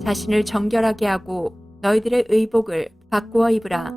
자신을 정결하게 하고 너희들의 의복을 바꾸어 입으라.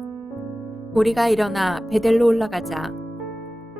우리가 일어나 베델로 올라가자.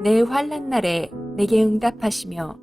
내 환란 날에 내게 응답하시며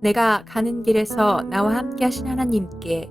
내가 가는 길에서 나와 함께 하신 하나님께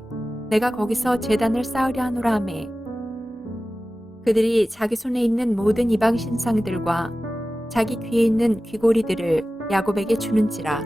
내가 거기서 제단을 쌓으려 하노라 하매 그들이 자기 손에 있는 모든 이방 신상들과 자기 귀에 있는 귀고리들을 야곱에게 주는지라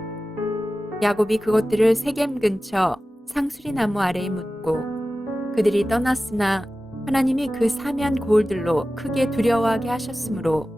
야곱이 그것들을 세겜 근처 상수리 나무 아래에 묻고 그들이 떠났으나 하나님이 그 사면 고울들로 크게 두려워하게 하셨으므로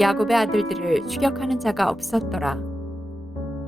야곱의 아들들을 추격하는 자가 없었더라.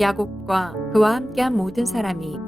야곱과 그와 함께한 모든 사람이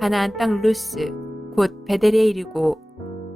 가나안 땅 루스 곧 베델에 이르고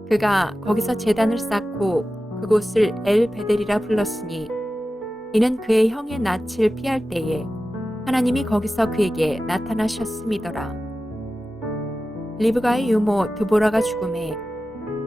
그가 거기서 제단을 쌓고 그곳을 엘 베델이라 불렀으니 이는 그의 형의 낯을 피할 때에 하나님이 거기서 그에게 나타나셨음이더라. 리브가의 유모 드보라가 죽음에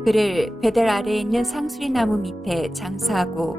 그를 베델 아래에 있는 상수리 나무 밑에 장사하고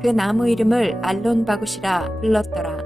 그 나무 이름을 알론바굿이라 불렀더라.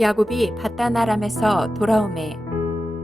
야곱이 바다나람에서 돌아오매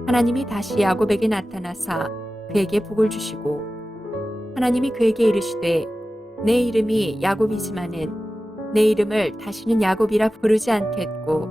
하나님이 다시 야곱에게 나타나사 그에게 복을 주시고 하나님이 그에게 이르시되 내 이름이 야곱이지만은 내 이름을 다시는 야곱이라 부르지 않겠고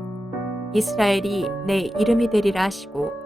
이스라엘이 내 이름이 되리라 하시고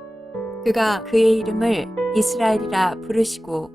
그가 그의 이름을 이스라엘이라 부르시고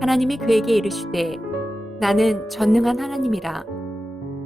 하나님이 그에게 이르시되 나는 전능한 하나님이라.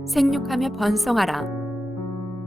생육하며 번성하라.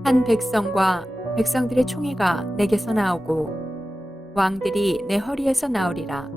한 백성과 백성들의 총회가 내게서 나오고 왕들이 내 허리에서 나오리라.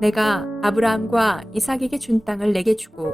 내가 아브라함과 이삭에게 준 땅을 내게 주고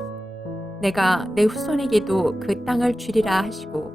내가 내 후손에게도 그 땅을 주리라 하시고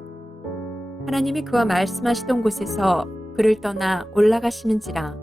하나님이 그와 말씀하시던 곳에서 그를 떠나 올라가시는지라.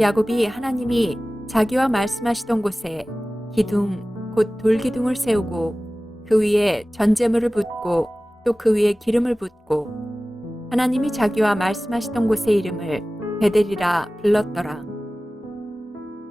야곱이 하나님이 자기와 말씀하시던 곳에 기둥 곧 돌기둥을 세우고 그 위에 전제물을 붓고 또 그 위에 기름을 붓고 하나님이 자기와 말씀하시던 곳의 이름을 베델이라 불렀더라.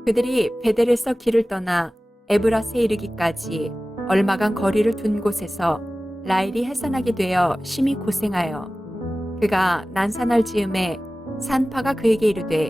그들이 베델에서 길을 떠나 에브라스에 이르기까지 얼마간 거리를 둔 곳에서 라일이 해산하게 되어 심히 고생하여 그가 난산할 즈음에 산파가 그에게 이르되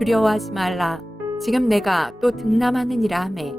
두려워하지 말라. 지금 내가 또 등남하느니라 하매.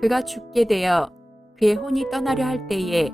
그가 죽게 되어 그의 혼이 떠나려 할 때에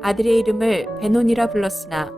아들의 이름을 베논이라 불렀으나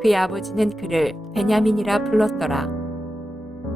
그의 아버지는 그를 베냐민이라 불렀더라.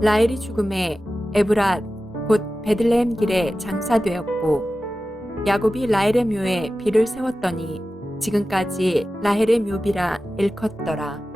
라일이 죽음에 에브랏 곧 베들레헴 길에 장사되었고 야곱이 라헬의 묘에 비를 세웠더니 지금까지 라헬의 묘비라 일컫더라.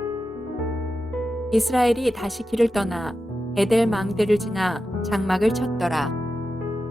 이스라엘이 다시 길을 떠나 에델 망대를 지나 장막을 쳤더라.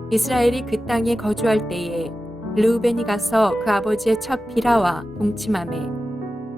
이스라엘이 그 땅에 거주할 때에 르우벤이 가서 그 아버지의 첫 비라와 동침함에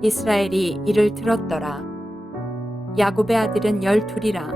이스라엘이 이를 들었더라. 야곱의 아들은 열둘이라.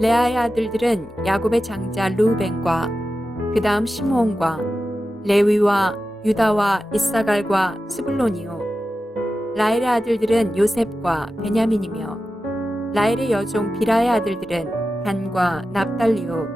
레아의 아들들은 야곱의 장자 르우벤과 그 다음 시므온과 레위와 유다와 이사갈과 스불론이요 라헬의 아들들은 요셉과 베냐민이며 라헬의 여종 비라의 아들들은 단과 납달리요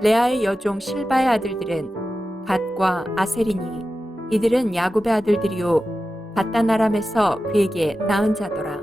레아의 여종 실바의 아들들은 갓과 아셀이니 이들은 야곱의 아들들이요 바다나람에서 그에게 낳은 자더라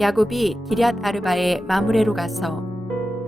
야곱이 기럇 아르바의 마무레로 가서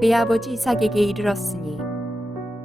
그의 아버지 이삭에게 이르렀으니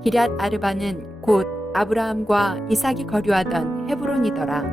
기럇 아르바는 곧 아브라함과 이삭이 거류하던 헤브론이더라.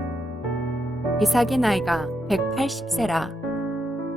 이삭의 나이가 180세라.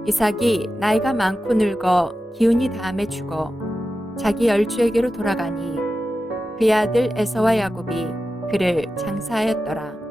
이삭이 나이가 많고 늙어 기운이 다음에 죽어 자기 열주에게로 돌아가니 그의 아들 에서와 야곱이 그를 장사하였더라.